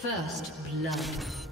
First blood.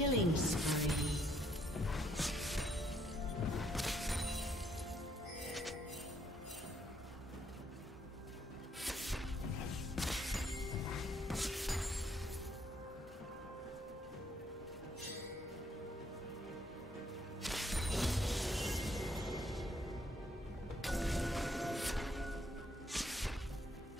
Killing spree.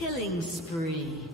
Killing spree.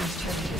team's turret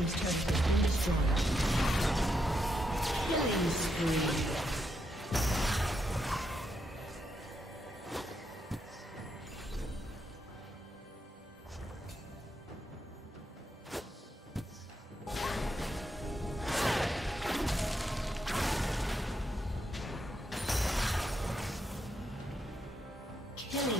Team's turret has been destroyed. Killing spree.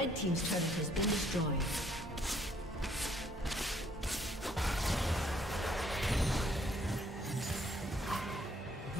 Red Team's turret has been destroyed.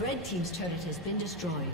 Red Team's turret has been destroyed.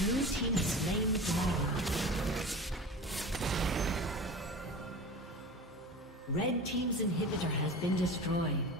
Blue Team slain the dragon. Red Team's inhibitor has been destroyed.